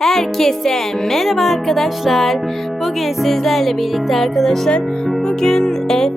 Herkese merhaba arkadaşlar. Bugün sizlerle birlikte arkadaşlar bugün e,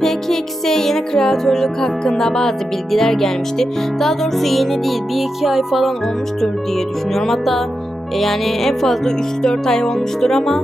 yeni kreatörlük hakkında bazı bilgiler gelmişti. Daha doğrusu yeni değil bir iki ay falan olmuştur diye düşünüyorum. Hatta e, yani en fazla 3-4 ay olmuştur ama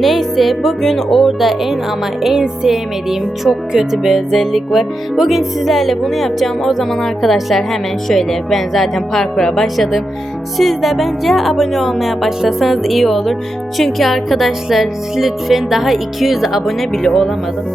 Neyse bugün orada en ama en sevmediğim çok kötü bir özellik var. Bugün sizlerle bunu yapacağım. O zaman arkadaşlar hemen şöyle ben zaten parkura başladım. Siz de bence abone olmaya başlasanız iyi olur. Çünkü arkadaşlar lütfen daha 200 abone bile olamadım.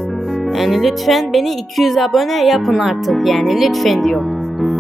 Yani lütfen beni 200 abone yapın artık yani lütfen diyorum.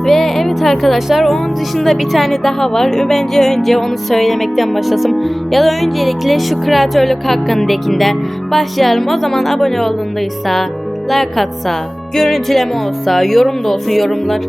Ve evet arkadaşlar onun dışında bir tane daha var. Bence önce onu söylemekten başlasın. Ya da öncelikle şu kreatörlük hakkındakinden başlayalım. O zaman abone olduğundaysa, like atsa, görüntüleme olsa, yorum da olsun yorumlar.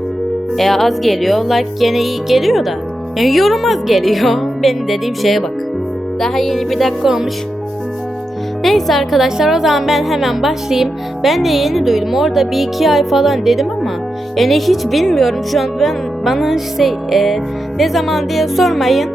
E, az geliyor. Like gene iyi geliyor da. Yani yorum az geliyor. Benim dediğim şeye bak. Daha yeni bir dakika olmuş. Neyse arkadaşlar o zaman ben hemen başlayayım. Ben de yeni duydum. Orada bir iki ay falan dedim ama yani hiç bilmiyorum şu an ben bana şey e, ne zaman diye sormayın.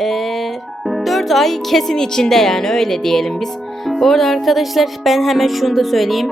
E, 4 ay kesin içinde yani öyle diyelim biz. Bu arada arkadaşlar ben hemen şunu da söyleyeyim.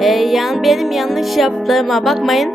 E, yani benim yanlış yaptığıma bakmayın.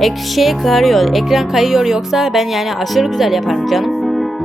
Ek şey kayıyor, ekran kayıyor yoksa ben yani aşırı güzel yaparım canım.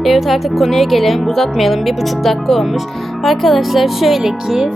Evet artık konuya gelelim uzatmayalım bir buçuk dakika olmuş. Arkadaşlar şöyle ki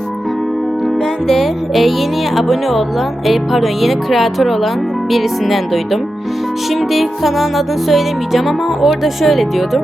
ben de e, yeni abone olan e, pardon yeni kreatör olan birisinden duydum. Şimdi kanalın adını söylemeyeceğim ama orada şöyle diyordum.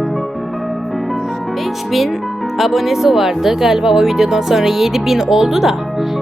5000 abonesi vardı. Galiba o videodan sonra 7000 oldu da.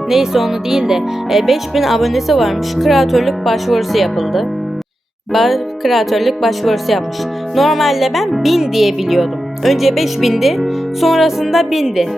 Neyse onu değil de e, 5000 abonesi varmış. Kreatörlük başvurusu yapıldı. Kreatörlük başvurusu yapmış. Normalde ben 1000 diye biliyordum. Önce 5000'di, sonrasında 1000'di.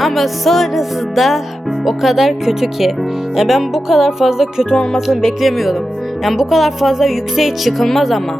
Ama sonrası da o kadar kötü ki. Ya ben bu kadar fazla kötü olmasını beklemiyordum. Yani bu kadar fazla yükseğe çıkılmaz ama.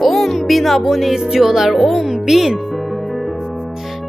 10.000 abone istiyorlar. 10.000.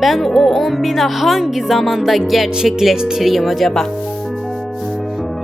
Ben o 10.000'i hangi zamanda gerçekleştireyim acaba?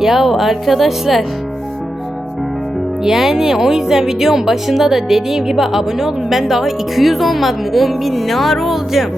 Ya arkadaşlar yani o yüzden videonun başında da dediğim gibi abone olun. Ben daha 200 olmadım. 10 bin ne ara olacağım?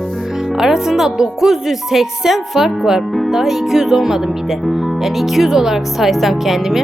Arasında 980 fark var. Daha 200 olmadım bir de. Yani 200 olarak saysam kendimi.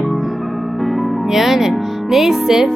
Yani neyse.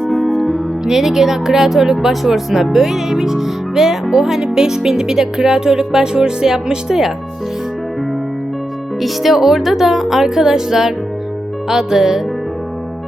Yeni gelen kreatörlük başvurusuna böyleymiş. Ve o hani 5000'li bir de kreatörlük başvurusu yapmıştı ya. İşte orada da arkadaşlar adı,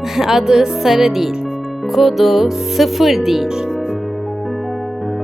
adı sarı değil. Kodu sıfır değil.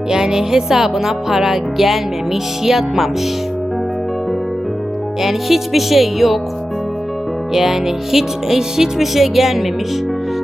Yani hesabına para gelmemiş, yatmamış. Yani hiçbir şey yok. Yani hiç hiçbir şey gelmemiş.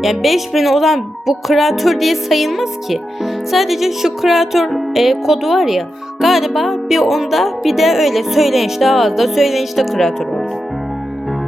Yani 5000 olan bu kreatör diye sayılmaz ki. Sadece şu kreatör e, kodu var ya. Galiba bir onda bir de öyle söylenişte ağızda söylenişte kreatör oldu.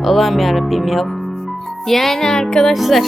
Allah'ım yarabbim ya. Yani arkadaşlar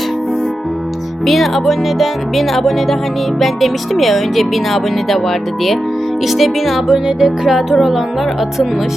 bin aboneden bin abonede hani ben demiştim ya önce bin abonede vardı diye. İşte bin abonede kreatör olanlar atılmış.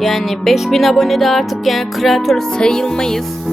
Yani 5000 abonede artık yani kreatör sayılmayız.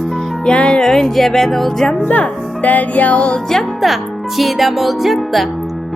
Yani önce ben olacağım da Derya olacak da Çiğdem olacak da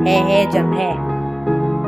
he he can he.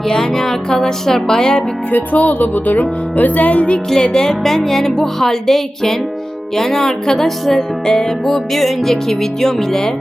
Yani arkadaşlar baya bir kötü oldu bu durum. Özellikle de ben yani bu haldeyken yani arkadaşlar e, bu bir önceki videom ile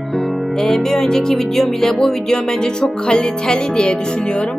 e, bir önceki videom ile bu video bence çok kaliteli diye düşünüyorum.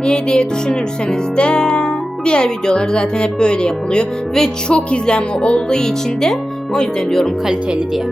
Niye diye düşünürseniz de diğer videolar zaten hep böyle yapılıyor ve çok izlenme olduğu için de o yüzden diyorum kaliteli diye.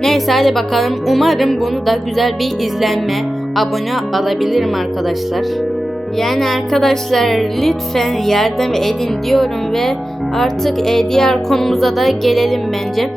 Neyse hadi bakalım. Umarım bunu da güzel bir izlenme, abone alabilirim arkadaşlar. Yani arkadaşlar lütfen yardım edin diyorum ve artık e, diğer konumuza da gelelim bence.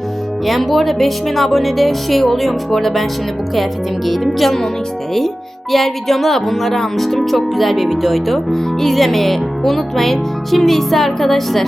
Yani bu arada 5000 abonede şey oluyormuş bu arada ben şimdi bu kıyafetimi giydim. Canım onu istedi. Diğer videomda da bunları almıştım. Çok güzel bir videoydu. İzlemeyi unutmayın. Şimdi ise arkadaşlar.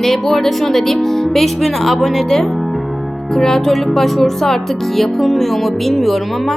Ne bu arada şunu da diyeyim. 5000 abonede kreatörlük başvurusu artık yapılmıyor mu bilmiyorum ama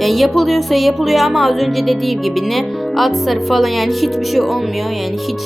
yani yapılıyorsa yapılıyor ama az önce dediğim gibi ne ad sarı falan yani hiçbir şey olmuyor yani hiç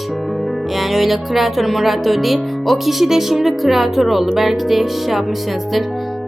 yani öyle kreatör moratör değil. O kişi de şimdi kreatör oldu. Belki de şey yapmışsınızdır.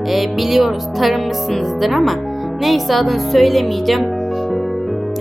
E, biliyoruz, tanımışsınızdır ama neyse adını söylemeyeceğim.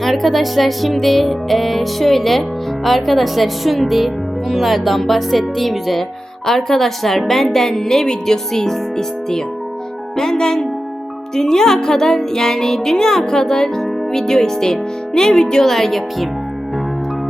Arkadaşlar şimdi eee, şöyle arkadaşlar şimdi bunlardan bahsettiğim üzere arkadaşlar benden ne videosu is- istiyor? Benden dünya kadar yani dünya kadar video isteyin. Ne videolar yapayım?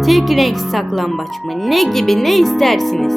Tek renk saklambaç mı? Ne gibi ne istersiniz?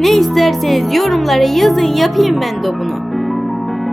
Ne isterseniz yorumlara yazın yapayım ben de bunu.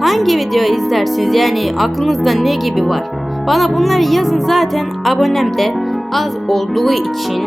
Hangi video istersiniz? Yani aklınızda ne gibi var? Bana bunları yazın zaten abonem de az olduğu için.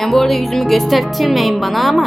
Yani bu arada yüzümü göstertirmeyin bana ama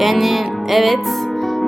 yani evet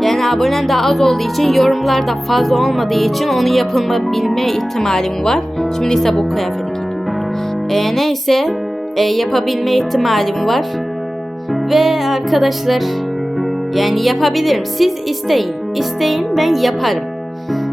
yani abonem de az olduğu için yorumlar da fazla olmadığı için onu yapılma ihtimalim var. Şimdi ise bu kıyafeti giydim. Ee, neyse e, yapabilme ihtimalim var. Ve arkadaşlar yani yapabilirim. Siz isteyin. İsteyin ben yaparım.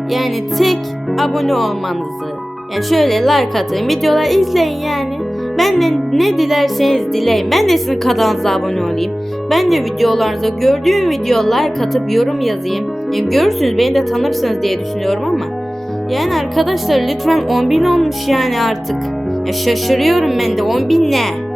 Yani tek abone olmanızı. Yani şöyle like atın. Videolar izleyin yani. Ben de ne dilerseniz dileyin. Ben de sizin kanalınıza abone olayım. Ben de videolarınıza gördüğüm video like atıp yorum yazayım. Yani görürsünüz beni de tanırsınız diye düşünüyorum ama. Yani arkadaşlar lütfen 10.000 olmuş yani artık. Ya şaşırıyorum ben de 10.000 ne?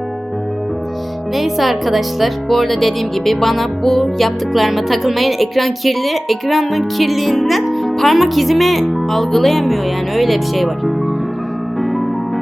Neyse arkadaşlar bu arada dediğim gibi bana bu yaptıklarıma takılmayın. Ekran kirli. Ekranın kirliliğinden parmak izimi algılayamıyor yani öyle bir şey var.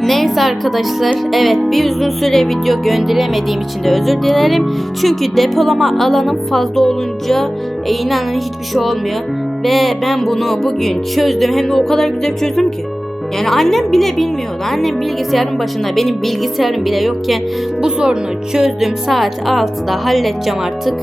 Neyse arkadaşlar evet bir uzun süre video gönderemediğim için de özür dilerim. Çünkü depolama alanım fazla olunca e, inanın hiçbir şey olmuyor. Ve ben bunu bugün çözdüm hem de o kadar güzel çözdüm ki. Yani annem bile bilmiyordu. Annem bilgisayarın başında benim bilgisayarım bile yokken bu sorunu çözdüm. Saat 6'da halledeceğim artık.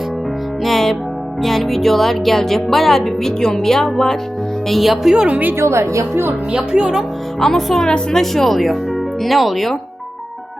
Ne yani videolar gelecek. Bayağı bir videom ya var. Yani yapıyorum videolar yapıyorum yapıyorum ama sonrasında şey oluyor. Ne oluyor?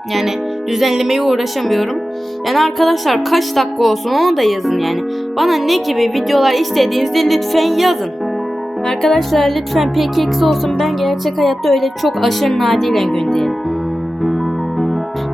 Yani düzenlemeye uğraşamıyorum. Yani arkadaşlar kaç dakika olsun onu da yazın yani. Bana ne gibi videolar istediğinizde lütfen yazın. Arkadaşlar lütfen PKX olsun ben gerçek hayatta öyle çok aşırı nadiren gönderirim.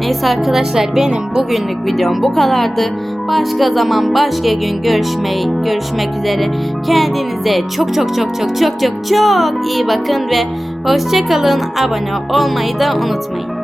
Neyse arkadaşlar benim bugünlük videom bu kadardı. Başka zaman başka gün görüşmeyi görüşmek üzere. Kendinize çok çok çok çok çok çok çok iyi bakın ve hoşçakalın. Abone olmayı da unutmayın.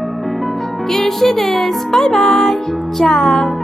Görüşürüz. Bay bay. Ciao.